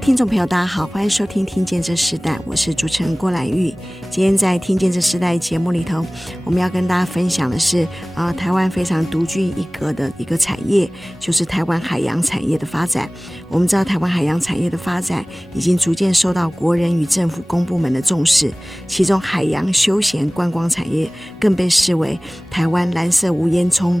听众朋友，大家好，欢迎收听《听见这时代》，我是主持人郭兰玉。今天在《听见这时代》节目里头，我们要跟大家分享的是啊、台湾非常独具一格的一个产业，就是台湾海洋产业的发展。我们知道，台湾海洋产业的发展已经逐渐受到国人与政府公部门的重视，其中海洋休闲观光产业更被视为台湾蓝色无烟囱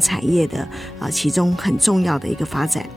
产业的啊、其中很重要的一个发展。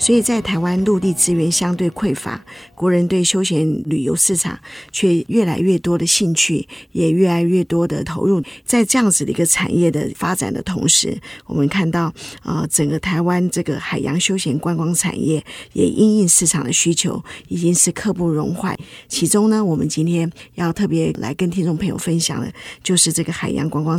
所以在台湾陆地资源相对匮乏，国人对休闲旅游市场却越来越多的兴趣，也越来越多的投入。在这样子的一个产业的发展的同时，我们看到啊、呃，整个台湾这个海洋休闲观光产业也因应市场的需求，已经是刻不容缓。其中呢，我们今天要特别来跟听众朋友分享的，就是这个海洋观光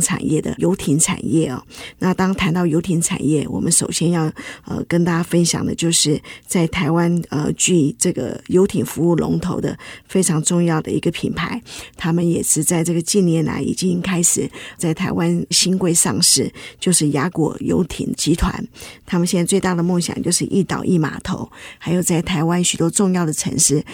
产业的游艇产业哦。那当谈到游艇产业，我们首先要呃跟大家分享的就。是在台湾，呃，具这个游艇服务龙头的非常重要的一个品牌，他们也是在这个近年来已经开始在台湾新贵上市，就是雅果游艇集团。他们现在最大的梦想就是一岛一码头，还有在台湾许多重要的城市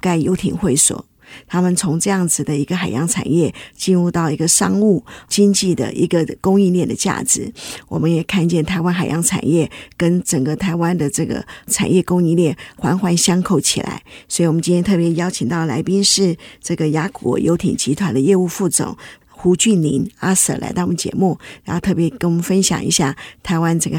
盖游艇会所。他们从这样子的一个海洋产业进入到一个商务经济的一个供应链的价值，我们也看见台湾海洋产业跟整个台湾的这个产业供应链环环相扣起来。所以，我们今天特别邀请到来宾是这个雅果游艇集团的业务副总。胡俊林阿 Sir 来到我们节目，然后特别跟我们分享一下台湾整个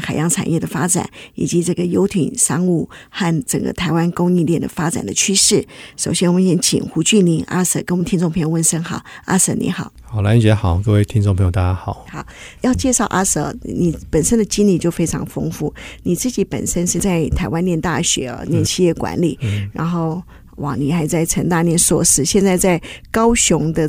海洋产业的发展，以及这个游艇商务和整个台湾供应链的发展的趋势。首先，我们先请胡俊林阿 Sir 跟我们听众朋友问声好。阿 Sir 你好，好，兰玉姐好，各位听众朋友大家好。好，要介绍阿 Sir，你本身的经历就非常丰富。你自己本身是在台湾念大学啊，念企业管理，嗯、然后。哇，你还在成大念硕士，现在在高雄的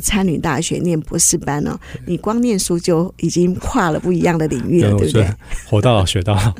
参旅大学念博士班哦。你光念书就已经跨了不一样的领域了，对，对不对？活到老学到老。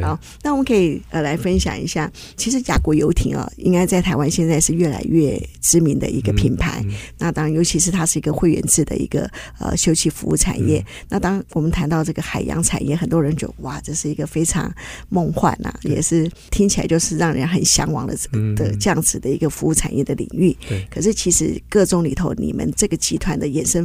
好，那我们可以呃来分享一下，其实亚国游艇啊，应该在台湾现在是越来越知名的一个品牌。嗯嗯、那当然，尤其是它是一个会员制的一个呃休憩服务产业。嗯、那当我们谈到这个海洋产业，很多人就哇，这是一个非常梦幻呐、啊，也是听起来就是让人很向往的的这样子的一个服务产业的领域。对。可是其实各中里头，你们这个集团的衍生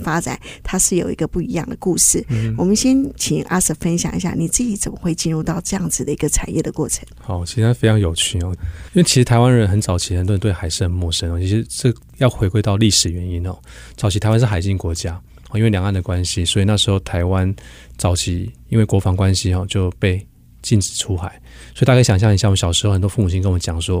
发展，它是有一个不一样的故事。嗯。我们先请阿 Sir 分享一下，你自己怎么会进入到这样子的一个产业的过程。好，其实它非常有趣哦，因为其实台湾人很早期，很多人对海是很陌生哦。其实这要回归到历史原因哦。早期台湾是海禁国家，因为两岸的关系，所以那时候台湾早期因为国防关系哦，就被禁止出海。所以大家可以想象一下，我们小时候很多父母亲跟我们讲说，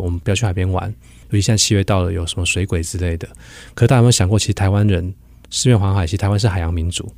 我们不要去海边玩，尤其现在七月到了，有什么水鬼之类的。可是大家有没有想过，其实台湾人四面环海，其实台湾是海洋民族。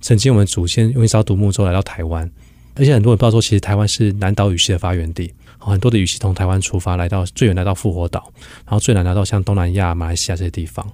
曾经我们祖先用一艘独木舟来到台湾。而且很多人不知道说，其实台湾是南岛语系的发源地，很多的语系从台湾出发，来到最远来到复活岛，然后最南来到像东南亚、马来西亚这些地方。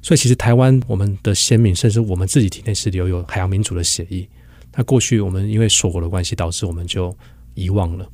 所以其实台湾我们的先民，甚至我们自己体内是留有海洋民族的血液。那过去我们因为锁国的关系，导致我们就遗忘了。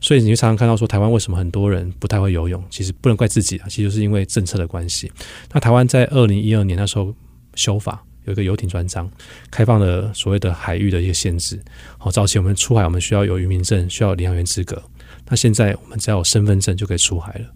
所以你就常常看到说，台湾为什么很多人不太会游泳？其实不能怪自己啊，其实就是因为政策的关系。那台湾在二零一二年那时候修法。有一个游艇专章，开放了所谓的海域的一个限制。好，早期我们出海，我们需要有渔民证，需要领航员资格。那现在我们只要有身份证就可以出海了。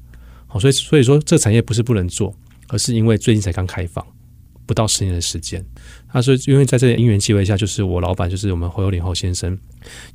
好，所以所以说这个产业不是不能做，而是因为最近才刚开放，不到十年的时间。他说因为在这因缘机会下，就是我老板就是我们侯友林侯先生，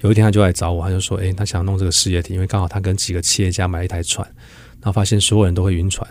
有一天他就来找我，他就说：“诶，他想弄这个事业体，因为刚好他跟几个企业家买一台船，然后发现所有人都会晕船，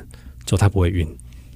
就他不会晕。”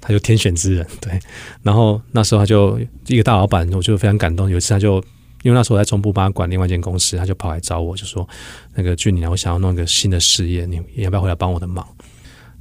他就天选之人，对。然后那时候他就一个大老板，我就非常感动。有一次他就因为那时候我在中部帮他管另外一间公司，他就跑来找我，就说：“那个俊麟，我想要弄一个新的事业，你要不要回来帮我的忙？”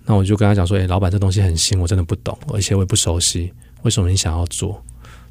那我就跟他讲说：“哎，老板，这东西很新，我真的不懂，而且我也不熟悉。为什么你想要做？”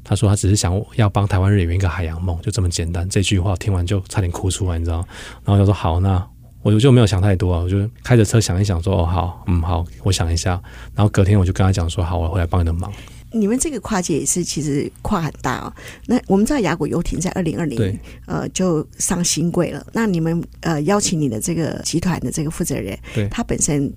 他说：“他只是想要帮台湾人圆一个海洋梦，就这么简单。”这句话听完就差点哭出来，你知道？然后他说：“好，那。”我就没有想太多啊，我就开着车想一想说，说哦好，嗯好，我想一下。然后隔天我就跟他讲说，好，我回来帮你的忙。你们这个跨界也是其实跨很大哦。那我们知道雅谷游艇在二零二零呃就上新贵了。那你们呃邀请你的这个集团的这个负责人，对，他本身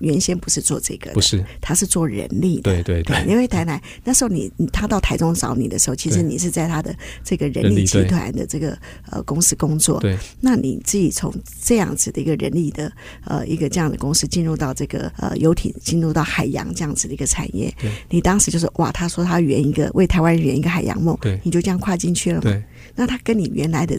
原先不是做这个的，不是，他是做人力的。对对对。因为台南那时候你他到台中找你的时候，其实你是在他的这个人力集团的这个呃公司工作。对。那你自己从这样子的一个人力的呃一个这样的公司进入到这个呃游艇，进入到海洋这样子的一个产业，对，你当时就是哇，他说他圆一个为台湾圆一个海洋梦，对，你就这样跨进去了吗？对。那他跟你原来的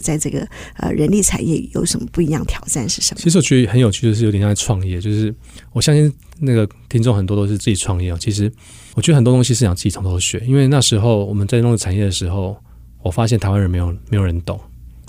在这个呃人力产业有什么不一样？挑战是什么？其实我觉得很有趣就是，有点像在创业。就是我相信那个听众很多都是自己创业啊。其实我觉得很多东西是想自己从头学，因为那时候我们在弄产业的时候，我发现台湾人没有没有人懂，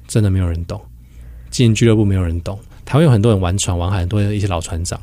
真的没有人懂。经营俱乐部没有人懂，台湾有很多人玩船玩海，很多一些老船长。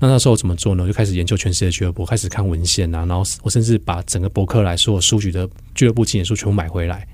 那那时候我怎么做呢？我就开始研究全世界俱乐部，开始看文献啊，然后我甚至把整个博客来所有书局的俱乐部经营书全部买回来。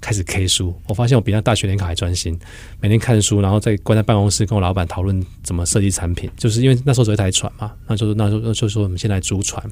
开始 K 书，我发现我比那大学联考还专心，每天看书，然后再关在办公室跟我老板讨论怎么设计产品。就是因为那时候只有一台船嘛，那就那时候就说我们先来租船，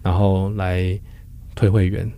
然后来推会员，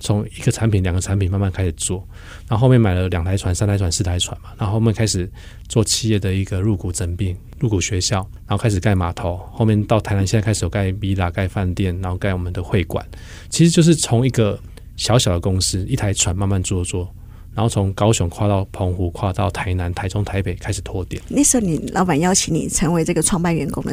从一个产品、两个产品慢慢开始做，然后后面买了两台船、三台船、四台船嘛，然后后面开始做企业的一个入股整并、入股学校，然后开始盖码头，后面到台南现在开始有盖 villa、盖饭店，然后盖我们的会馆，其实就是从一个。小小的公司，一台船慢慢做做，然后从高雄跨到澎湖，跨到台南、台中、台北，开始拓点。那时候你老板邀请你成为这个创办员工的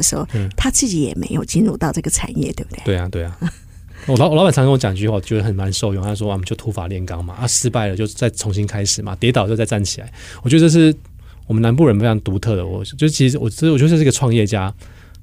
时候，嗯，他自己也没有进入到这个产业，对不对？对啊，对啊。我老我老板常跟我讲一句话，我觉得很蛮受用。他说：“我们就土法炼钢嘛，啊，失败了就再重新开始嘛，跌倒就再站起来。”我觉得这是我们南部人非常独特的。我就其实我这我觉得这是一个创业家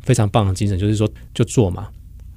非常棒的精神，就是说就做嘛，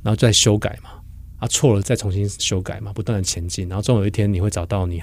然后再修改嘛。啊，错了再重新修改嘛，不断的前进，然后终有一天你会找到你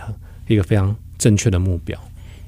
一个非常正确的目标。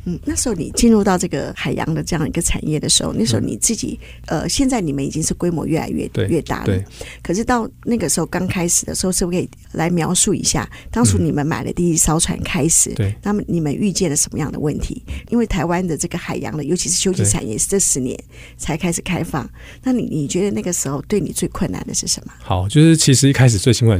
嗯，那时候你进入到这个海洋的这样一个产业的时候，那时候你自己、嗯、呃，现在你们已经是规模越来越越大了。对。可是到那个时候刚开始的时候，是不是可以来描述一下当初你们买了第一艘船开始？对、嗯。那么你们遇见了什么样的问题？因为台湾的这个海洋的，尤其是休息产业，是这十年才开始开放。那你你觉得那个时候对你最困难的是什么？好，就是其实一开始最辛苦的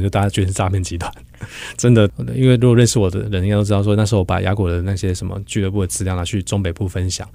就大家觉得是诈骗集团。真的，因为如果认识我的人应该都知道，说那时候我把雅果的那些什么俱乐部的资料拿去中北部分享，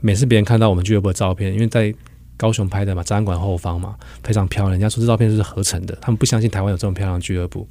每次别人看到我们俱乐部的照片，因为在高雄拍的嘛，展览馆后方嘛，非常漂亮。人家说这照片是合成的，他们不相信台湾有这么漂亮的俱乐部。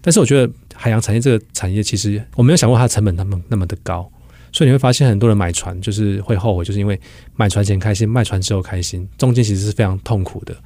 但是我觉得海洋产业这个产业，其实我没有想过它的成本那么那么的高，所以你会发现很多人买船就是会后悔，就是因为买船前开心，卖船之后开心，中间其实是非常痛苦的。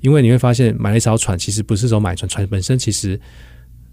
因为你会发现买了一艘船，其实不是说买船，船本身其实。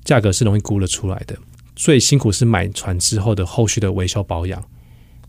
价格是容易估得出来的，最辛苦是买船之后的后续的维修保养。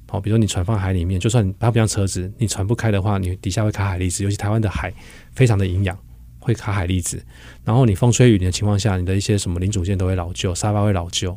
好，比如说你船放海里面，就算它不像车子，你船不开的话，你底下会卡海蛎子，尤其台湾的海非常的营养，会卡海蛎子。然后你风吹雨淋的情况下，你的一些什么零组件都会老旧，沙发会老旧，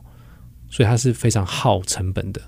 所以它是非常耗成本的。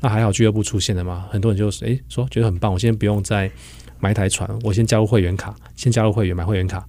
那还好俱乐部出现了嘛，很多人就诶说觉得很棒，我现在不用再买一台船，我先加入会员卡，先加入会员买会员卡。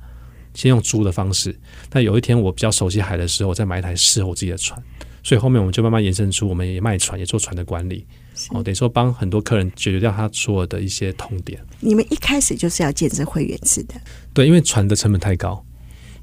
先用租的方式，但有一天我比较熟悉海的时候，我再买一台适合我自己的船。所以后面我们就慢慢延伸出，我们也卖船，也做船的管理。哦，等于说帮很多客人解决掉他所有的一些痛点。你们一开始就是要建设会员制的？对，因为船的成本太高。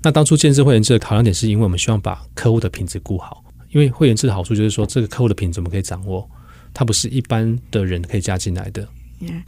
那当初建设会员制的考量点，是因为我们希望把客户的品质顾好。因为会员制的好处就是说，这个客户的品质我们可以掌握，它不是一般的人可以加进来的。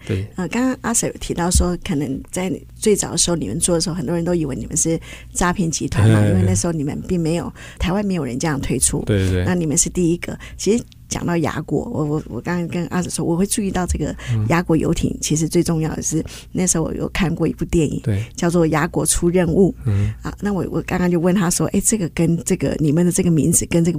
对，呃，刚刚阿 Sir 有提到说，可能在最早的时候你们做的时候，很多人都以为你们是诈骗集团嘛，因为那时候你们并没有台湾没有人这样推出，对对对，那你们是第一个。其实讲到牙果，我我我刚刚跟阿 Sir 说，我会注意到这个牙果游艇，其实最重要的是那时候我有看过一部电影，对，叫做《牙果出任务》。嗯，啊，那我我刚刚就问他说，哎，这个跟这个你们的这个名字跟这个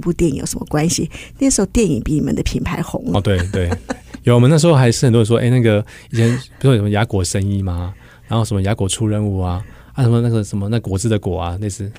部电影有什么关系？那时候电影比你们的品牌红哦，对对。有，我们那时候还是很多人说，哎，那个以前比如说有什么雅果生意吗？然后什么雅果出任务啊，啊什么那个什么那果子的果啊，类似，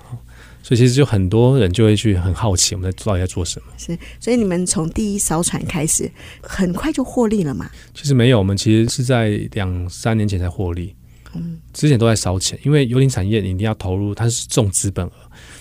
所以其实就很多人就会去很好奇我们在到底在做什么。是，所以你们从第一艘船开始，很快就获利了嘛？其实没有，我们其实是在两三年前才获利。嗯，之前都在烧钱，因为游艇产业你一定要投入，它是重资本额。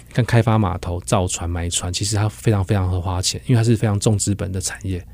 你看开发码头、造船、买船，其实它非常非常的花钱，因为它是非常重资本的产业。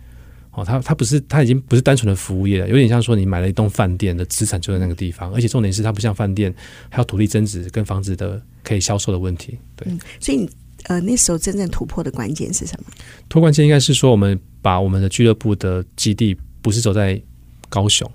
哦，它它不是，它已经不是单纯的服务业了，有点像说你买了一栋饭店的资产就在那个地方，而且重点是它不像饭店还有土地增值跟房子的可以销售的问题。对，嗯、所以你呃那时候真正突破的关键是什么？突破关键应该是说，我们把我们的俱乐部的基地不是走在高雄，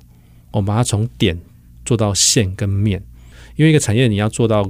我们把它从点做到线跟面，因为一个产业你要做到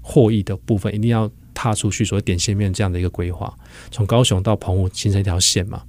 获益的部分，一定要。踏出去，所谓点线面这样的一个规划，从高雄到澎湖形成一条线嘛。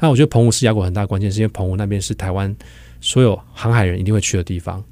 那我觉得澎湖是雅果很大关键，是因为澎湖那边是台湾所有航海人一定会去的地方，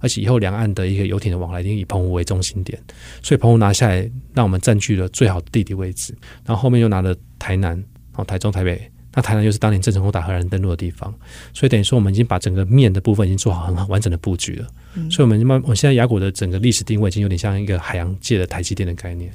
而且以后两岸的一个游艇的往来一定以澎湖为中心点，所以澎湖拿下来，让我们占据了最好的地理位置。然后后面又拿了台南、哦台中、台北，那台南又是当年郑成功打荷兰登陆的地方，所以等于说我们已经把整个面的部分已经做好很好完整的布局了。嗯、所以，我们慢，我现在雅果的整个历史定位已经有点像一个海洋界的台积电的概念。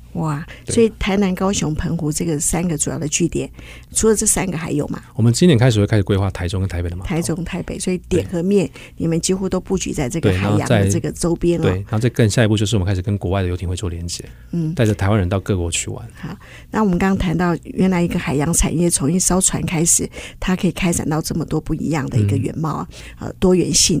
哇，所以台南、高雄、澎湖这个三个主要的据点，除了这三个还有吗？我们今年开始会开始规划台中跟台北的嘛。台中、台北，所以点和面你们几乎都布局在这个海洋的这个周边了。对，然后再更下一步就是我们开始跟国外的游艇会做连接，嗯，带着台湾人到各国去玩。好，那我们刚刚谈到原来一个海洋产业从一艘船开始，它可以开展到这么多不一样的一个原貌啊，嗯、呃，多元性。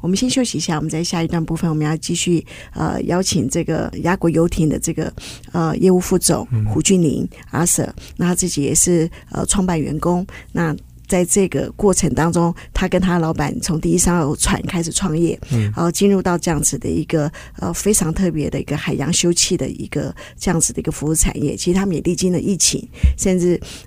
我们先休息一下，我们在下一段部分我们要继续呃邀请这个雅国游艇的这个呃。业务副总胡俊林阿 Sir，那他自己也是呃创办员工那。在这个过程当中，他跟他老板从第一艘船开始创业，嗯，然后进入到这样子的一个呃非常特别的一个海洋休憩的一个这样子的一个服务产业。其实他们也历经了疫情，甚至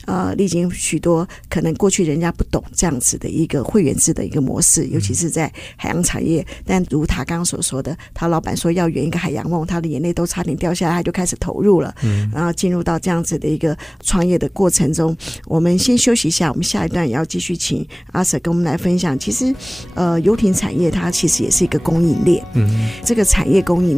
呃历经许多可能过去人家不懂这样子的一个会员制的一个模式，尤其是在海洋产业。但如他刚刚所说的，他老板说要圆一个海洋梦，他的眼泪都差点掉下来，他就开始投入了，嗯，然后进入到这样子的一个创业的过程中。我们先休息一下，我们下一段。要继续请阿 Sir 跟我们来分享，其实，呃，游艇产业它其实也是一个供应链。嗯，这个产业供应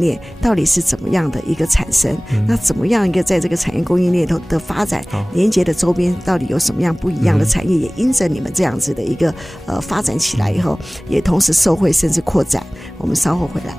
链到底是怎么样的一个产生？嗯、那怎么样一个在这个产业供应链头的发展，连接的周边到底有什么样不一样的产业？也因着你们这样子的一个呃发展起来以后，也同时受惠甚至扩展。我们稍后回来。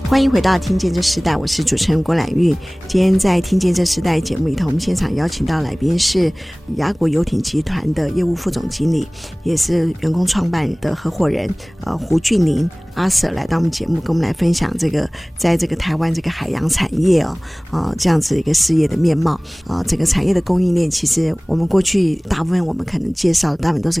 欢迎回到《听见这时代》，我是主持人郭兰玉。今天在《听见这时代》节目里头，我们现场邀请到来宾是雅谷游艇集团的业务副总经理，也是员工创办的合伙人，呃，胡俊林。阿 Sir 来到我们节目，跟我们来分享这个在这个台湾这个海洋产业哦，啊这样子一个事业的面貌啊，整个产业的供应链，其实我们过去大部分我们可能介绍大部分都是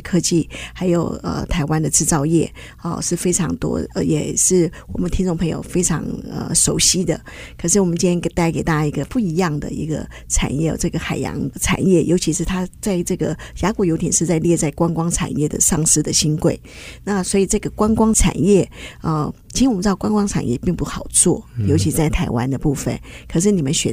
科技，还有呃台湾的制造业哦是非常多，呃也是我们听众朋友非常呃熟悉的。可是我们今天给带给大家一个不一样的一个产业，这个海洋产业，尤其是它在这个峡谷游艇是在列在观光产业的上市的新贵，那所以这个观光产业。呃，其实我们知道观光产业并不好做，尤其在台湾的部分。可是你们选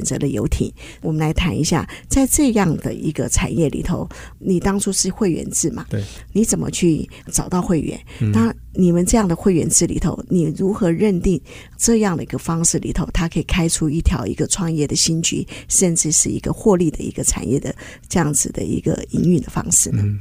择了游艇，我们来谈一下，在这样的一个产业里头，你当初是会员制嘛？对，你怎么去找到会员？那你们这样的会员制里头，你如何认定这样的一个方式里头，它可以开出一条一个创业的新局，甚至是一个获利的一个产业的这样子的一个营运的方式呢？嗯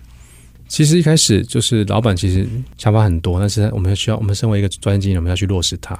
其实一开始就是老板其实想法很多，但是我们需要我们身为一个专业经理，我们要去落实它。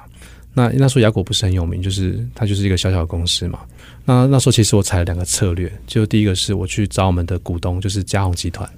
那那时候雅果不是很有名，就是它就是一个小小的公司嘛。那那时候其实我采了两个策略，就第一个是我去找我们的股东，就是嘉鸿集团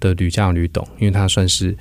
的吕家吕董，因为他算是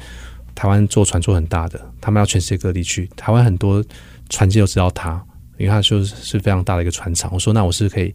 台湾做船做很大的，他们要全世界各地去，台湾很多船界都知道他，因为他就是非常大的一个船厂。我说那我是可以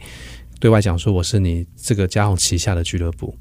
对外讲说我是你这个嘉鸿旗下的俱乐部。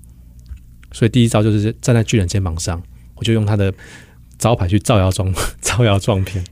所以第一招就是站在巨人肩膀上，我就用他的招牌去造谣撞 造谣撞骗。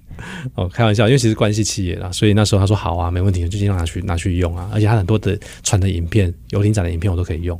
哦，开玩笑，因为其实关系企业啦，所以那时候他说好啊，没问题，就尽量拿去拿去用啊。而且他很多的船的影片、游艇展的影片我都可以用，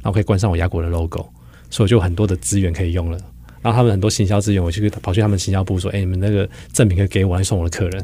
然后可以关上我雅果的 logo，所以我就很多的资源可以用了。然后他们很多行销资源，我就跑去他们行销部说：“哎、你们那个赠品可以给我来送我的客人。”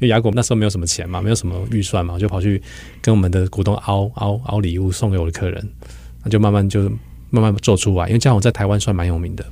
因为亚果那时候没有什么钱嘛，没有什么预算嘛，我就跑去跟我们的股东凹凹凹礼物送给我的客人，那就慢慢就。慢慢做出来，因为嘉鸿在台湾算蛮有名的，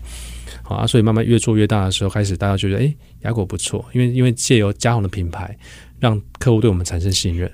好啊，所以慢慢越做越大的时候，开始大家觉得，哎，雅果不错，因为因为借由嘉宏的品牌，让客户对我们产生信任。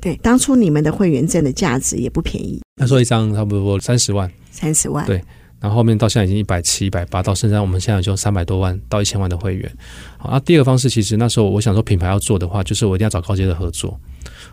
对，当初你们的会员证的价值也不便宜，他说一张差不多三十万，三十万，对。然后后面到现在已经一百七、一百八，到现在我们现在就三百多万到一千万的会员。好，那第二个方式其实那时候我想说品牌要做的话，就是我一定要找高阶的合作。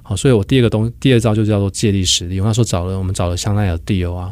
好，所以我第二个东第二招就叫做借力使力。我那时候找了我们找了香奈儿、Dior 啊、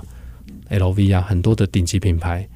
LV 啊很多的顶级品牌，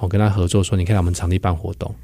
我跟他合作说，你可以来我们场地办活动。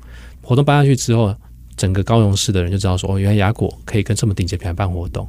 活动办下去之后，整个高雄市的人就知道说，哦，原来雅果可以跟这么顶级品牌办活动。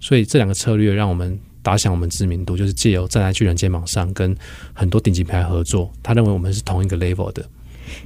所以这两个策略让我们。打响我们知名度，就是借由站在巨人肩膀上，跟很多顶级品牌合作。他认为我们是同一个 level 的。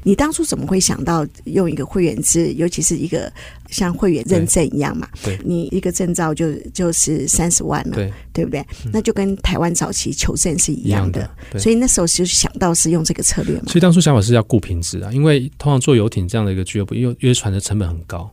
你当初怎么会想到用一个会员制，尤其是一个像会员认证一样嘛？对，你一个证照就就是三十万了，对，对不对？嗯、那就跟台湾早期求证是一样的。样的所以那时候就想到是用这个策略嘛。所以当初想法是要顾品质啊，因为通常做游艇这样的一个俱乐部，因为约船的成本很高。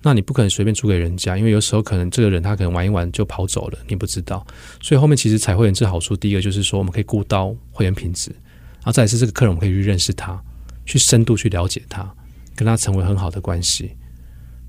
那你不可能随便租给人家，因为有时候可能这个人他可能玩一玩就跑走了，你不知道。所以后面其实采会员制好处，第一个就是说我们可以顾到会员品质，然后再来是这个客人我们可以去认识他，去深度去了解他，跟他成为很好的关系。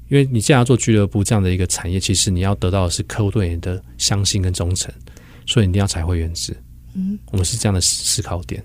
因为你既然要做俱乐部这样的一个产业，其实你要得到的是客户对你的相信跟忠诚，所以你一定要采会员制。嗯，我们是这样的思考点。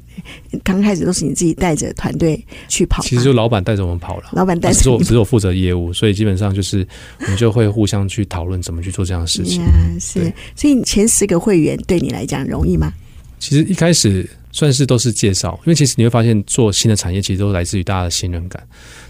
刚开始都是你自己带着团队去跑，其实就老板带着我们跑了。老板带着，只有只有负责业务，所以基本上就是我们就会互相去讨论怎么去做这样的事情。嗯、是，所以前十个会员对你来讲容易吗？其实一开始算是都是介绍，因为其实你会发现做新的产业其实都来自于大家的信任感。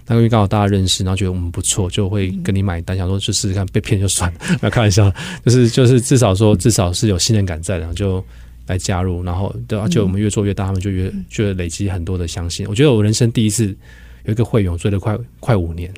那因为刚好大家认识，然后觉得我们不错，就会跟你买单，想说就试试看，被骗就算了。不要开玩笑，就是就是至少说至少是有信任感在，然后就。来加入，然后对，而且我们越做越大，他们就越就累积很多的相信。我觉得我人生第一次有一个会员，我追了快快五年，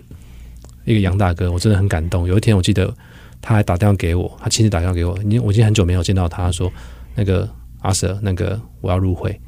一个杨大哥，我真的很感动。有一天我记得他还打电话给我，他亲自打电话给我，已经我已经很久没有见到他，他说那个阿 Sir，那个我要入会，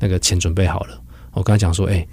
那个钱准备好了。我跟他讲说，哎，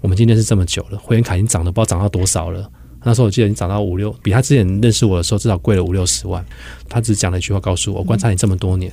我们今天是这么久了，会员卡已经涨了，不知道涨到多少了。那时候我记得已经涨到五六，比他之前认识我的时候至少贵了五六十万。他只讲了一句话告诉我，我观察你这么多年。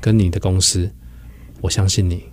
跟你的公司，我相信你。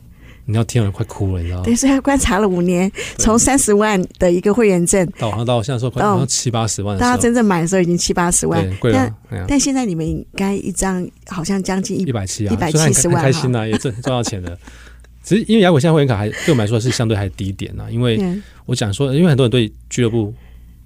你要听了快哭了，你知道吗？对，所以他观察了五年，从三十万的一个会员证，到好像到现在说快到七八十万。大家真正买的时候已经七八十万，贵了。但但现在你们应该一张好像将近一一百七啊，一百七十万，开心呐，也挣赚到钱了。只是因为雅虎现在会员卡还对我们来说是相对还低一点呐，因为我讲说，因为很多人对俱乐部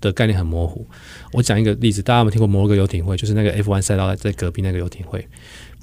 的概念很模糊。我讲一个例子，大家有没有听过摩洛哥游艇会？就是那个 F1 赛道在隔壁那个游艇会，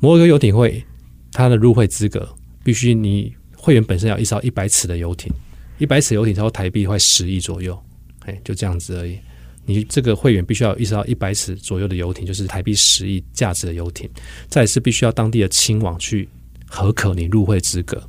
摩洛哥游艇会。它的入会资格必须你会员本身要一艘一百尺的游艇，一百尺游艇超过台币快十亿左右，哎，就这样子而已。你这个会员必须要一艘一百尺左右的游艇，就是台币十亿价值的游艇。再是必须要当地的亲王去核可你入会资格。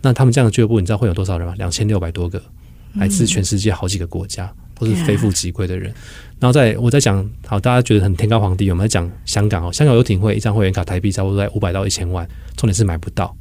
那他们这样的俱乐部，你知道会有多少人吗？两千六百多个，来自全世界好几个国家，都是非富即贵的人。然后在我在讲好，大家觉得很天高皇帝。我们在讲香港哦，香港游艇会一张会员卡台币差不多在五百到一千万，重点是买不到，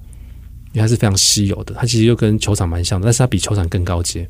因为它是非常稀有的。它其实又跟球场蛮像的，但是它比球场更高阶。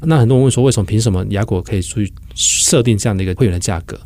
那很多人问说，为什么凭什么雅果可以去设定这样的一个会员的价格？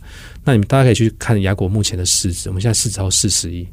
那你们大家可以去看雅果目前的市值，我们现在市值超四十亿，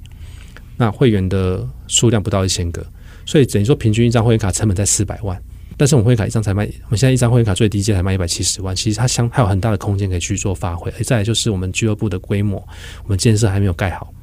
那会员的数量不到一千个，所以等于说平均一张会员卡成本在四百万。但是我们会员卡一张才卖，我们现在一张会员卡最低阶才卖一百七十万，其实它相还有很大的空间可以去做发挥。再来就是我们俱乐部的规模，我们建设还没有盖好，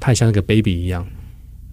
它也像一个 baby 一样。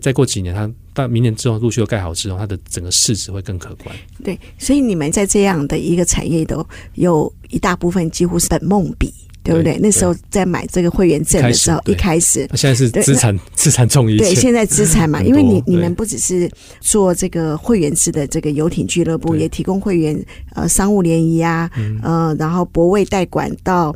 再过几年，它到明年之后陆续又盖好之后，它的整个市值会更可观。对，所以你们在这样的一个产业都有一大部分几乎是本梦比。对不对？那时候在买这个会员证的时候，一开始，现在是资产资产重一。对，现在资产嘛，因为你你们不只是做这个会员制的这个游艇俱乐部，也提供会员呃商务联谊啊，呃，然后泊位代管到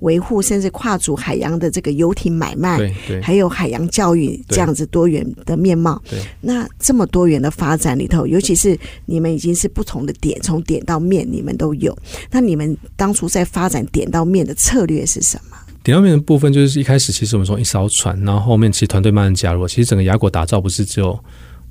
维护，甚至跨足海洋的这个游艇买卖，对对，还有海洋教育这样子多元的面貌。对，那这么多元的发展里头，尤其是你们已经是不同的点，从点到面你们都有。那你们当初在发展点到面的策略是什么？点到面的部分就是一开始，其实我们从一艘船，然后后面其实团队慢慢加入。其实整个雅果打造不是只有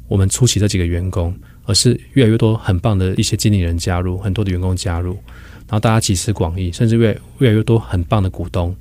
我们初期这几个员工，而是越来越多很棒的一些经理人加入，很多的员工加入，然后大家集思广益，甚至越越来越多很棒的股东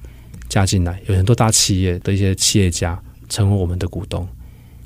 加进来，有很多大企业的一些企业家成为我们的股东，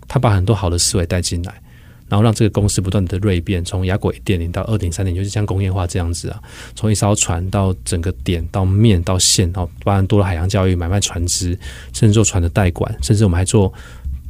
他把很多好的思维带进来。然后让这个公司不断的锐变，从雅果一点零到二点三点，就是像工业化这样子啊。从一艘船到整个点到面到线，然后包含多了海洋教育、买卖船只，甚至做船的代管，甚至我们还做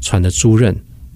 船的租赁，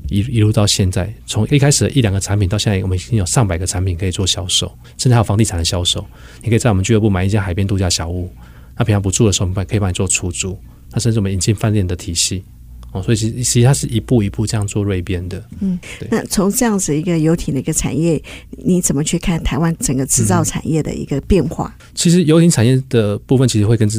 一一路到现在，从一开始的一两个产品到现在，我们已经有上百个产品可以做销售，甚至还有房地产的销售。你可以在我们俱乐部买一间海边度假小屋，那平常不住的时候，我们可以帮你做出租。那甚至我们引进饭店的体系。哦，所以其实其实它是一步一步这样做锐变的。嗯，那从这样子一个游艇的一个产业，你怎么去看台湾整个制造产业的一个变化？嗯、其实游艇产业的部分其实会跟制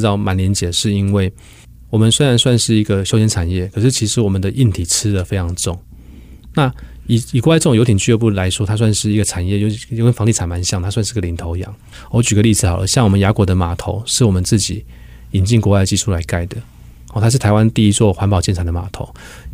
造蛮连结，是因为我们虽然算是一个休闲产业，可是其实我们的硬体吃的非常重。那以以国外这种游艇俱乐部来说，它算是一个产业，尤其因为房地产蛮像，它算是个领头羊。我举个例子好了，像我们雅果的码头是我们自己引进国外的技术来盖的。哦，它是台湾第一座环保建材的码头。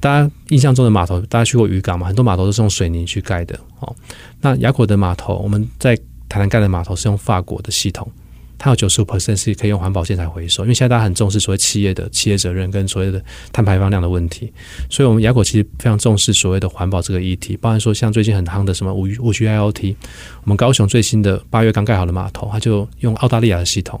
大家印象中的码头，大家去过渔港嘛？很多码头都是用水泥去盖的。哦，那雅果的码头，我们在台南盖的码头是用法国的系统，它有九十五 percent 是可以用环保建材回收。因为现在大家很重视所谓企业的企业责任跟所谓的碳排放量的问题，所以我们雅果其实非常重视所谓的环保这个议题。包含说像最近很夯的什么五五 G IoT，我们高雄最新的八月刚盖好的码头，它就用澳大利亚的系统。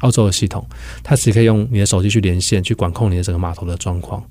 澳洲的系统，它只可以用你的手机去连线，去管控你的整个码头的状况。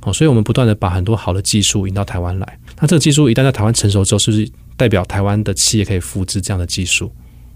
哦，所以我们不断的把很多好的技术引到台湾来。那这个技术一旦在台湾成熟之后，是不是代表台湾的企业可以复制这样的技术？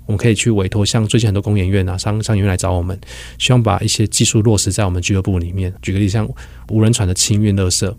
我们可以去委托像最近很多工研院啊、商商研院来找我们，希望把一些技术落实在我们俱乐部里面。举个例，像无人船的清运垃圾，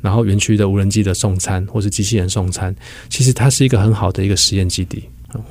然后园区的无人机的送餐，或是机器人送餐，其实它是一个很好的一个实验基地。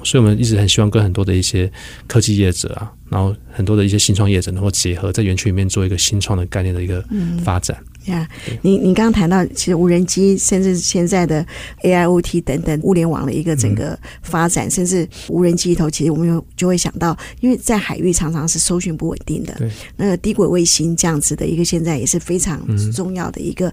所以我们一直很希望跟很多的一些科技业者啊，然后很多的一些新创业者能够结合，在园区里面做一个新创的概念的一个发展。嗯呀、yeah，你你刚刚谈到，其实无人机，甚至现在的 AIoT 等等物联网的一个整个发展，嗯、甚至无人机里头，其实我们有就会想到，因为在海域常常是搜寻不稳定的，那个低轨卫星这样子的一个现在也是非常重要的一个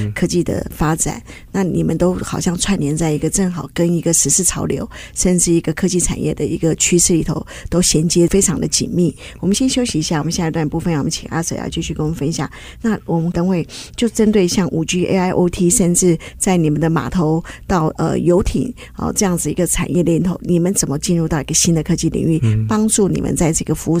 科技的发展。嗯、那你们都好像串联在一个正好跟一个时事潮流，甚至一个科技产业的一个趋势里头，都衔接非常的紧密。我们先休息一下，我们下一段部分，我们请阿 Sir 要继续跟我们分享。那我们等会。就针对像五 G、AIoT，甚至在你们的码头到呃游艇啊这样子一个产业链头，你们怎么进入到一个新的科技领域，帮助你们在这个服务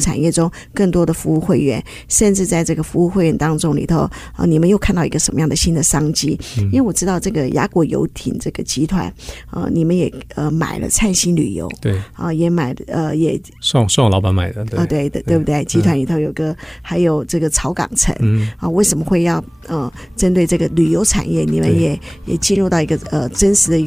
产业中更多的服务会员，甚至在这个服务会员当中里头啊，你们又看到一个什么样的新的商机？因为我知道这个雅果游艇这个集团呃，你们也呃买了灿星旅游，对啊，也买呃也算算我老板买的，对、哦、对的，对不对？集团里头有个还有这个草港城，嗯啊，为什么会要呃？针对这个旅游产业，你们也也进入到一个呃真实的一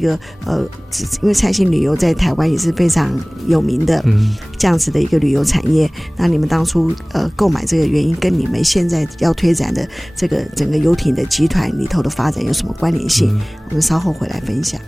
个呃，因为蔡姓旅游在台湾也是非常有名的，嗯，这样子的一个旅游产业。那你们当初呃购买这个原因，跟你们现在要推展的这个整个游艇的集团里头的发展有什么关联性？嗯，我们稍后回来分享。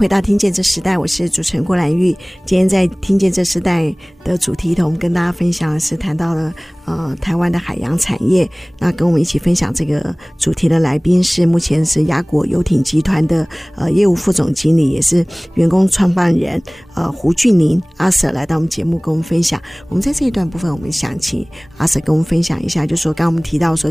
回到《听见这时代》，我是主持人郭兰玉。今天在《听见这时代》的主题，我们跟大家分享的是谈到了呃台湾的海洋产业。那跟我们一起分享这个主题的来宾是目前是亚果游艇集团的呃业务副总经理，也是员工创办人呃胡俊宁阿 Sir 来到我们节目跟我们分享。我们在这一段部分，我们想请阿 Sir 跟我们分享一下，就说刚刚我们提到说，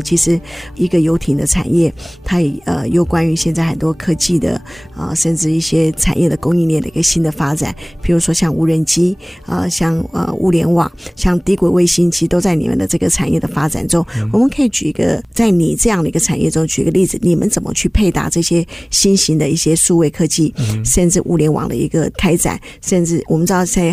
其实一个游艇的产业，它也呃又关于现在很多科技的啊、甚至一些。产业的供应链的一个新的发展，比如说像无人机，呃，像呃物联网，像低轨卫星，其实都在你们的这个产业的发展中。嗯、我们可以举一个，在你这样的一个产业中举个例子，你们怎么去配搭这些新型的一些数位科技，嗯、甚至物联网的一个开展，甚至我们知道在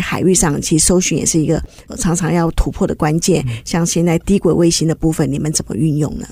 海域上，其实搜寻也是一个常常要突破的关键。嗯、像现在低轨卫星的部分，你们怎么运用呢？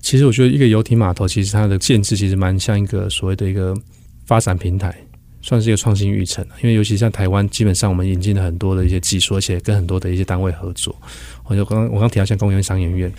其实我觉得一个游艇码头，其实它的建制其实蛮像一个所谓的一个发展平台。算是一个创新育成，因为尤其像台湾，基本上我们引进了很多的一些技术，而且跟很多的一些单位合作。我就刚刚我刚提到像工研院、商研院，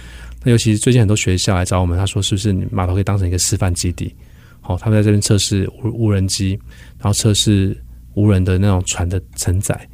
那尤其是最近很多学校来找我们，他说是不是码头可以当成一个示范基地？好，他们在这边测试无无人机，然后测试无人的那种船的承载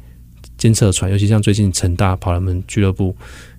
监测船，尤其像最近成大跑来我们俱乐部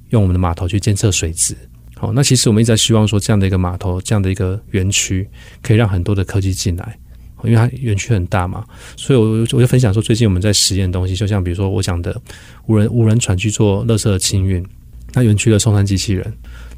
用我们的码头去监测水质。好，那其实我们一直在希望说，这样的一个码头，这样的一个园区，可以让很多的科技进来。因为它园区很大嘛，所以我我就分享说，最近我们在实验的东西，就像比如说我讲的无人无人船去做垃圾的清运，那园区的送餐机器人，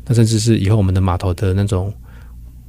那甚至是以后我们的码头的那种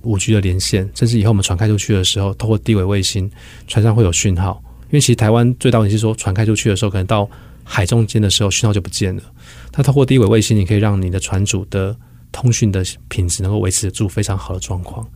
五 G 的连线，甚至以后我们船开出去的时候，透过低轨卫星，船上会有讯号。因为其实台湾最大问题是说，船开出去的时候，可能到海中间的时候，讯号就不见了。它透过低轨卫星，你可以让你的船主的通讯的品质能够维持住非常好的状况。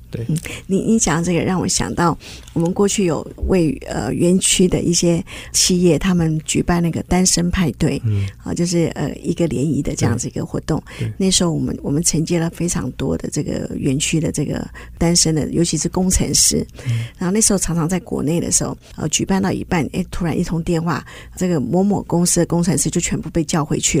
对，嗯，你你讲这个让我想到，我们过去有为呃园区的一些企业，他们举办那个单身派对，嗯，啊，就是呃一个联谊的这样子一个活动。那时候我们我们承接了非常多的这个园区的这个单身的，尤其是工程师。嗯，然后那时候常常在国内的时候，呃，举办到一半，哎，突然一通电话，这个某某公司的工程师就全部被叫回去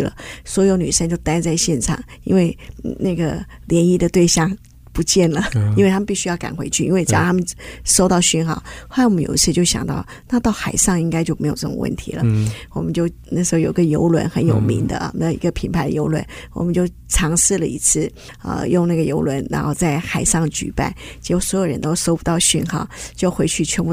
了，所有女生就待在现场，因为那个联谊的对象。不见了，因为他们必须要赶回去，因为只要他们收到讯号。后来我们有一次就想到，那到海上应该就没有这种问题了。嗯，我们就那时候有个游轮很有名的，那一个品牌游轮，我们就尝试了一次，呃，用那个游轮，然后在海上举办，结果所有人都收不到讯号，就回去全部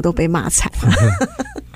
都被骂惨了。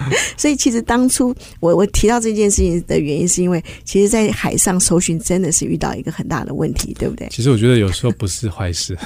所以其实当初我我提到这件事情的原因，是因为其实，在海上搜寻真的是遇到一个很大的问题，对不对？其实我觉得有时候不是坏事。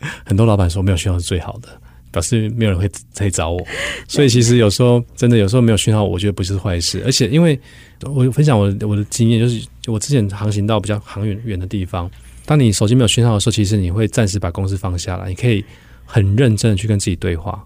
很多老板说没有讯号是最好的，表示没有人会再找我。所以其实有时候真的有时候没有讯号，我觉得不是坏事。而且因为我分享我我的经验，就是我之前航行到比较航远远的地方，当你手机没有讯号的时候，其实你会暂时把公司放下来，你可以很认真的去跟自己对话，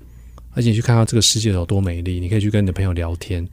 而且你去看到这个世界有多美丽。你可以去跟你的朋友聊天，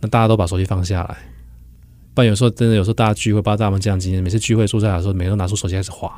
那大家都把手机放下来。不然有时候真的有时候大家聚会，不知道大家们这样经验，每次聚会坐下来的时候，每个人都拿出手机开始滑。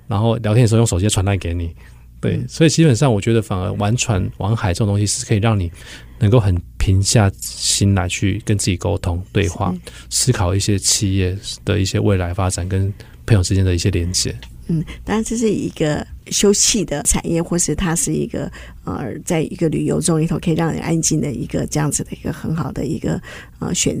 然后聊天的时候用手机传单给你，对，所以基本上我觉得反而玩船玩海这种东西是可以让你能够很平下心来去跟自己沟通对话，思考一些企业的一些未来发展跟朋友之间的一些连接。嗯，当然这是一个休憩的产业，或是它是一个呃，在一个旅游中里头可以让人安静的一个这样子的一个很好的一个呃选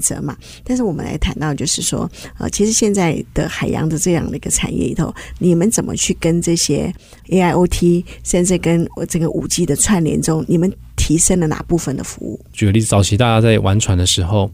择嘛。但是我们来谈到就是说，呃，其实现在的海洋的这样的一个产业里头，你们怎么去跟这些 AIoT，甚至跟我这个五 G 的串联中，你们提升了哪部分的服务？举个例子，早期大家在玩船的时候，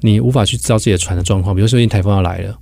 你无法去知道自己的船的状况，比如说最近台风要来了，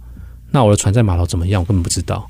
那我的船在码头怎么样，我根本不知道。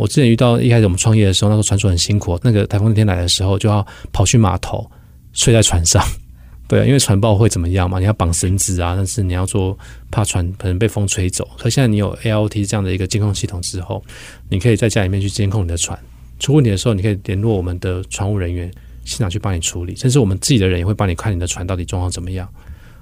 我之前遇到一开始我们创业的时候，那时候船主很辛苦。那个台风天来的时候，就要跑去码头睡在船上，对啊，因为船爆会怎么样嘛？你要绑绳子啊，但是你要做怕船可能被风吹走。所以现在你有 AOT 这样的一个监控系统之后，你可以在家里面去监控你的船，出问题的时候，你可以联络我们的船务人员现场去帮你处理，甚至我们自己的人也会帮你看你的船到底状况怎么样。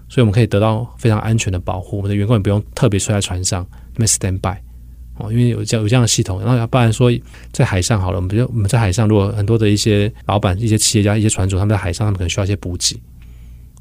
所以我们可以得到非常安全的保护，我们的员工也不用特别睡在船上，那边 stand by。哦，因为有这样有这样的系统，然后要不然说在海上好了，我们比如我们在海上，如果很多的一些老板、一些企业家、一些船主，他们在海上，他们可能需要一些补给，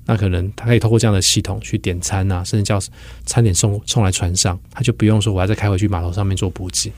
那可能他可以透过这样的系统去点餐啊，甚至叫餐点送送来船上，他就不用说我还在开回去码头上面做补给。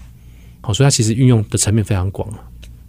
好，所以它其实运用的层面非常广啊。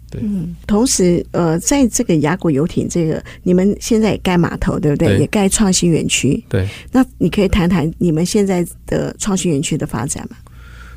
对，嗯，同时呃，在这个亚国游艇这个，你们现在也盖码头，对不对？对，也盖创新园区。对，那你可以谈谈你们现在的创新园区的发展吗？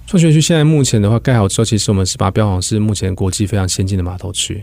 创新区现在目前的话盖好之后，其实我们是把标榜是目前国际非常先进的码头区。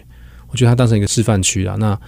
我觉得它当成一个示范区啊。那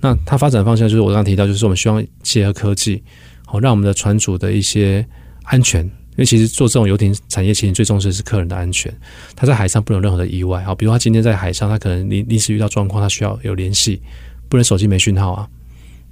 那它发展方向就是我刚刚提到，就是我们希望结合科技，好让我们的船主的一些安全。因为其实做这种游艇产业，其实最重视的是客人的安全。他在海上不能有任何的意外。好，比如他今天在海上，他可能临临时遇到状况，他需要有联系，不能手机没讯号啊。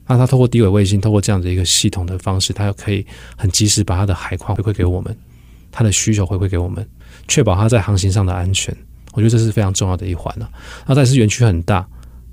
那他透过低轨卫星，透过这样的一个系统的方式，他又可以很及时把他的海况回馈给我们。他的需求回馈给我们，确保他在航行上的安全，我觉得这是非常重要的一环了。那再是园区很大，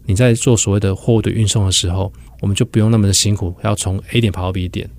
你在做所谓的货物的运送的时候，我们就不用那么的辛苦，要从 A 点跑到 B 点，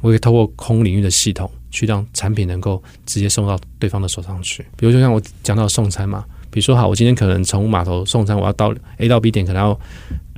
我可以透过空领域的系统去让产品能够直接送到对方的手上去。比如就像我讲到送餐嘛，比如说好，我今天可能从码头送餐，我要到 A 到 B 点，可能要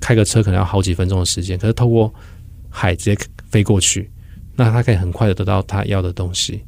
开个车，可能要好几分钟的时间，可是透过海直接飞过去，那他可以很快的得到他要的东西。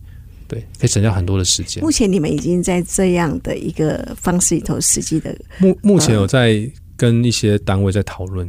对，可以省掉很多的时间。目前你们已经在这样的一个方式里头实际的。目目前有在跟一些单位在讨论，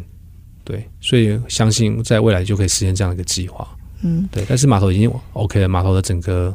对，所以相信在未来就可以实现这样一个计划。嗯，对。但是码头已经 OK 了，码头的整个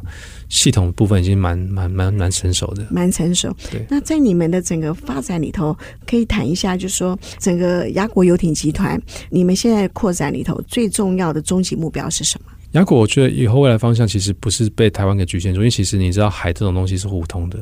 系统部分已经蛮蛮蛮蛮成熟的，蛮成熟。对。那在你们的整个发展里头，可以谈一下，就是说整个雅国游艇集团，你们现在扩展里头最重要的终极目标是什么？亚国，我觉得以后未来方向其实不是被台湾给局限住，因为其实你知道海这种东西是互通的，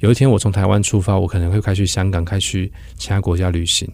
有一天我从台湾出发，我可能会开去香港，开去其他国家旅行。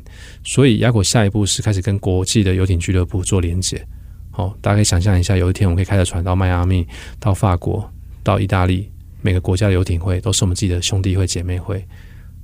所以雅果下一步是开始跟国际的游艇俱乐部做连接。好，大家可以想象一下，有一天我们可以开着船到迈阿密、到法国、到意大利，每个国家的游艇会都是我们自己的兄弟会、姐妹会，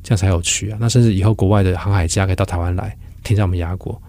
这样才有趣啊！那甚至以后国外的航海家可以到台湾来停在我们亚果，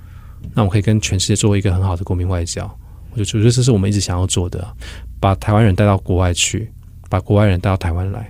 那我们可以跟全世界做一个很好的国民外交。我就觉得这是我们一直想要做的，把台湾人带到国外去，把国外人带到台湾来。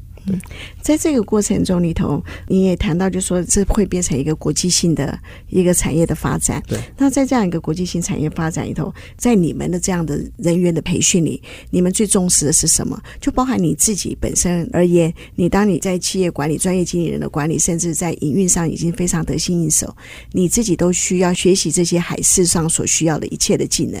对，在这个过程中里头，你也谈到，就说这会变成一个国际性的一个产业的发展。对，那在这样一个国际性产业发展里头，在你们的这样的人员的培训里，你们最重视的是什么？就包含你自己本身而言，你当你在企业管理、专业经理人的管理，甚至在营运上已经非常得心应手，你自己都需要学习这些海事上所需要的一切的技能，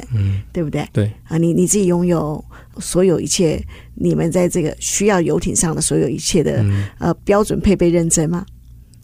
嗯，对不对？对啊，你你自己拥有所有一切。你们在这个需要游艇上的所有一切的、嗯、呃标准配备认证吗？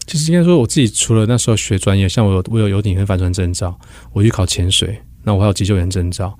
其实应该说，我自己除了那时候学专业，像我有我有游艇跟帆船证照，我去考潜水，那我还有急救员证照，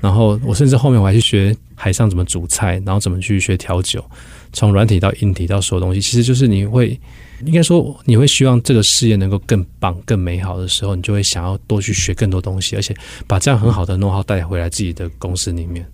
然后我甚至后面我还去学海上怎么煮菜，然后怎么去学调酒，从软体到硬体到所有东西，其实就是你会应该说你会希望这个事业能够更棒、更美好的时候，你就会想要多去学更多东西，而且把这样很好的 know-how 带回来自己的公司里面。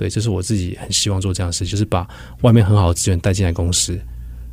对，这是我自己很希望做这样的事，就是把外面很好的资源带进来公司，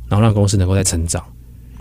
然后让公司能够再成长，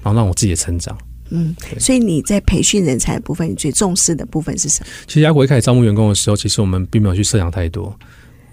然后让我自己也成长。嗯，所以你在培训人才的部分，你最重视的部分是什么？其实阿果一开始招募员工的时候，其实我们并没有去设想太多，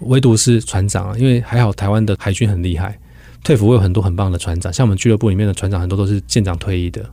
唯独是船长啊，因为还好台湾的海军很厉害，退服会有很多很棒的船长，像我们俱乐部里面的船长很多都是舰长退役的，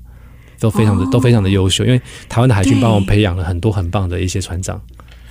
都非常的、哦、都非常的优秀，因为台湾的海军帮我们培养了很多很棒的一些船长。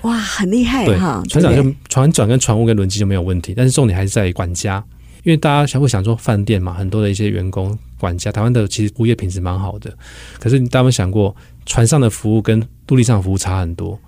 哇，很厉害哈！船长就船长跟船务跟轮机就没有问题，但是重点还是在于管家，因为大家想会想说饭店嘛，很多的一些员工管家，台湾的其实物业品质蛮好的，可是你大家有想过，船上的服务跟陆地上的服务差很多？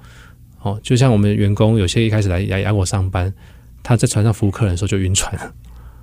哦，就像我们员工有些一开始来来雅果上班，他在船上服务客人的时候就晕船了，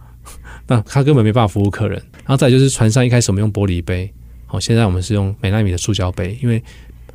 那他根本没办法服务客人。然后再就是船上一开始我们用玻璃杯，哦，现在我们是用美纳米的塑胶杯，因为。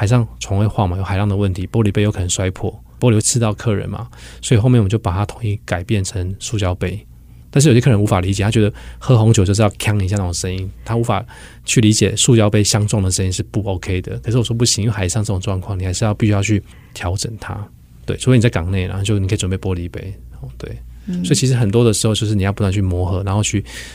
海上船会晃嘛，有海浪的问题，玻璃杯有可能摔破，玻璃会刺到客人嘛，所以后面我们就把它统一改变成塑胶杯。但是有些客人无法理解，他觉得喝红酒就是要锵一下那种声音，他无法去理解塑胶杯相撞的声音是不 OK 的。可是我说不行，因为海上这种状况，你还是要必须要去调整它。对，除非你在港内，然后就你可以准备玻璃杯。哦，对，嗯、所以其实很多的时候就是你要不断去磨合，然后去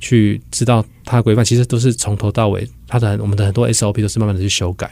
去知道它的规范，其实都是从头到尾，它的我们的很多 SOP 都是慢慢的去修改。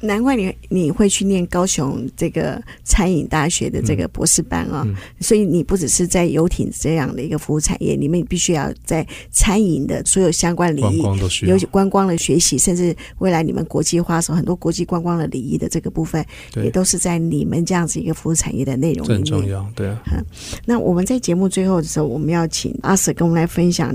难怪你你会去念高雄这个餐饮大学的这个博士班啊、哦，嗯嗯、所以你不只是在游艇这样的一个服务产业，你们必须要在餐饮的所有相关礼仪，尤其观光的学习，甚至未来你们国际化的时候，很多国际观光的礼仪的这个部分，也都是在你们这样子一个服务产业的内容里面。很重要，对啊。嗯，那我们在节目最后的时候，我们要请阿 Sir 跟我们来分享，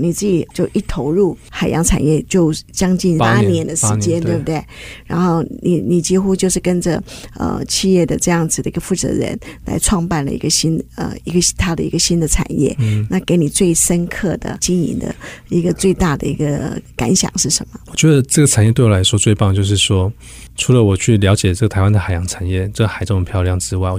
你自己就一投入海洋产业就将近八年的时间，对不对？然后你你。你几乎就是跟着呃企业的这样子的一个负责人来创办了一个新呃一个他的一个新的产业，嗯，那给你最深刻的经营的一个最大的一个感想是什么？我觉得这个产业对我来说最棒，就是说除了我去了解这个台湾的海洋产业，这个海这么漂亮之外，我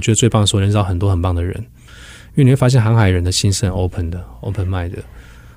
觉得最棒的是我认识到很多很棒的人，因为你会发现航海人的心是很 open 的，open mind 的。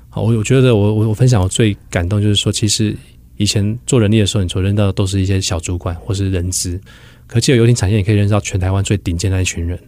好，我我觉得我我我分享我最感动就是说，其实。以前做人力的时候，你所认到的都是一些小主管或是人资，可借由游艇产业，你可以认识到全台湾最顶尖的那一群人。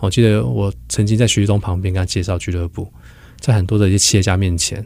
我记得我曾经在徐旭东旁边跟他介绍俱乐部，在很多的一些企业家面前，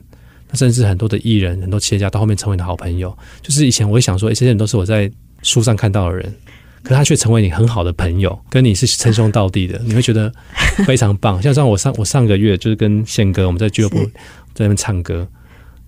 那甚至很多的艺人、很多企业家到后面成为你的好朋友。就是以前我会想说，哎，这些人都是我在书上看到的人，可是他却成为你很好的朋友，跟你是称兄道弟的，你会觉得非常棒。像像我上我上个月就是跟宪哥，我们在俱乐部在那边唱歌。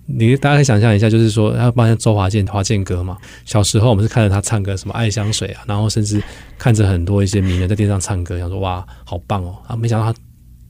你大家可以想象一下，就是说，要帮周华健、华健哥嘛。小时候我们是看着他唱歌，什么《爱香水》啊，然后甚至看着很多一些名人在电视上唱歌，想说哇，好棒哦！啊，没想到他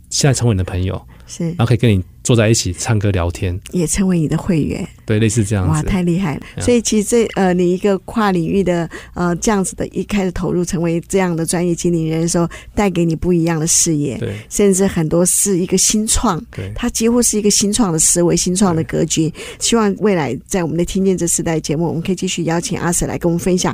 现在成为你的朋友，是，然后可以跟你坐在一起唱歌聊天，也成为你的会员。对，类似这样子。哇，太厉害了！所以其实这呃，你一个跨领域的呃这样子的，一开始投入成为这样的专业经理人的时候，带给你不一样的视野，对，甚至很多是一个新创，对，它几乎是一个新创的思维、新创的格局。希望未来在我们的听见这时代节目，我们可以继续邀请阿 Sir 来跟我们分享。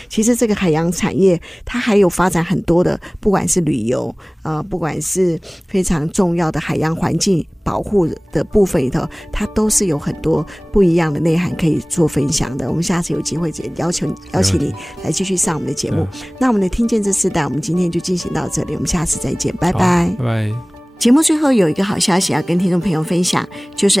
其实这个海洋产业，它还有发展很多的，不管是旅游，呃，不管是非常重要的海洋环境保护的部分里头，它都是有很多不一样的内涵可以做分享的。我们下次有机会邀请邀请你来继续上我们的节目。那我们的听见这四代，我们今天就进行到这里，我们下次再见，拜拜，拜拜。节目最后有一个好消息要跟听众朋友分享，就是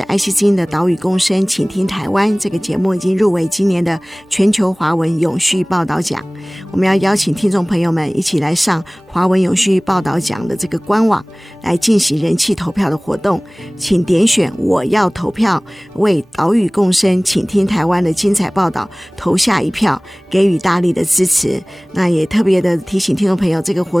爱惜之音的岛屿共生，请听台湾这个节目已经入围今年的全球华文永续报道奖。我们要邀请听众朋友们一起来上华文永续报道奖的这个官网来进行人气投票的活动，请点选我要投票，为岛屿共生，请听台湾的精彩报道投下一票，给予大力的支持。那也特别的提醒听众朋友，这个活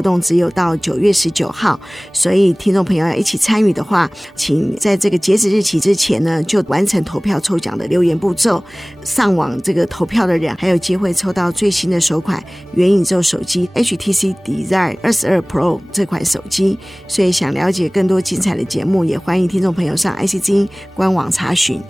动只有到九月十九号，所以听众。朋友要一起参与的话，请在这个截止日期之前呢，就完成投票抽奖的留言步骤。上网这个投票的人还有机会抽到最新的首款元宇宙手机 HTC Desire 二十二 Pro 这款手机。所以想了解更多精彩的节目，也欢迎听众朋友上 ICG 官网查询。